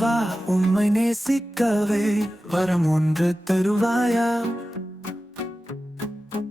வா உண்மை நேசிக்கவே வரம் ஒன்று தருவாயா?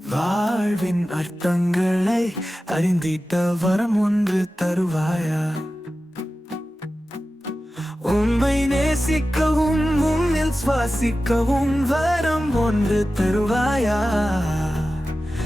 வாழ்வின் அர்த்தங்களை அறிந்திட்ட வரம் ஒன்று தருவாயா? உண்மை நேசிக்கவும் உன்னில் சுவாசிக்கவும் வரம் ஒன்று தருவாயா?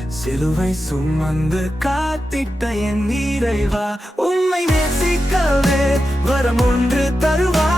சிலுவை சுமந்து காத்திட்ட என் நீரைவா உண்மை நேசிக்கவே வரம் ஒன்று தருவா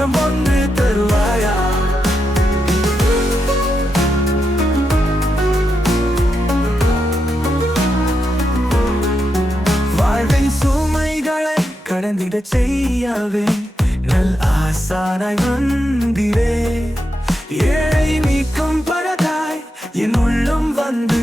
அறிந்திட்ட ஒன்று தருவாயா? வாழ்வின் சுமைகளை கடந்திட செய்யவே நல் ஆசாராய் வந்திரே ஏழை நீக்கும் படதாய் என் உள்ளம் வந்து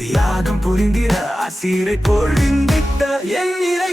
தியாகம் புரிந்திட அசீரை பொழிந்திட்ட என் இறைவா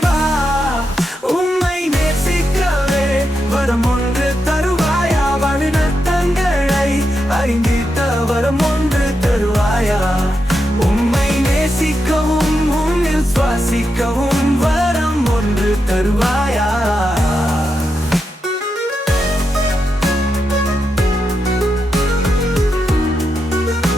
வருவாயா?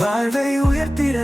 வாழ்வை உயர்த்திட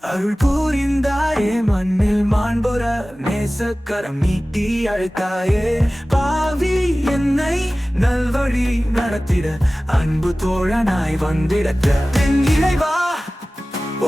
அருள் புரிந்தாயே மண்ணில் மாண்புற நேசக்கரம் நீட்டி அழைத்தாயே. பாவி என்னை நல்வழி நடத்திட அன்பு தோழனாய் வந்திடத்த என் இறைவா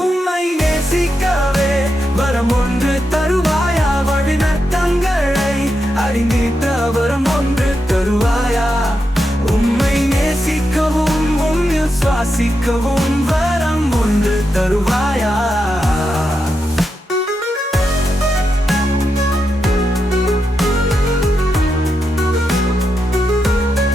உம்மை நேசிக்கவே. உம்மில் வரம் ஒன்று தருவாயா?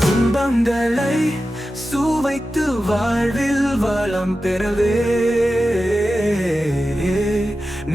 துன்பங்களை சுவைத்து வாழ்வில் வளம் பெறவே.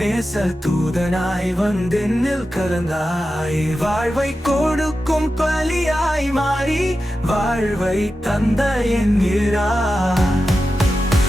நேச தூதனாய் வந்தென்னில் கலந்தாய். வாழ்வை கொடுக்கும் பலியாய் மாறி வாழ்வை தந்த என்கிறா நீரா.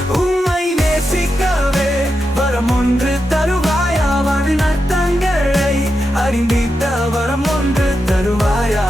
உம்மை நேசிக்கவே வரம் ஒன்று தருவாயா? வாழ்வின் அர்த்தங்களை அறிந்திட்ட வரம் ஒன்று தருவாயா?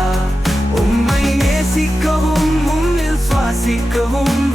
உம்மை நேசிக்கவும் உம்மில் சுவாசிக்கவும்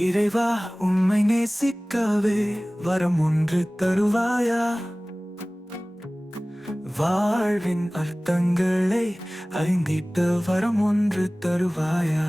இறைவா உம்மை நேசிக்கவே வரம் ஒன்று தருவாயா? வாழ்வின் அர்த்தங்களை அறிந்திட்ட வரம் ஒன்று தருவாயா?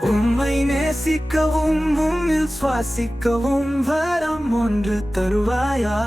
உம்மை நேசிக்கவும் உம்மில் சுவாசிக்கவும் வரம் ஒன்று தருவாயா?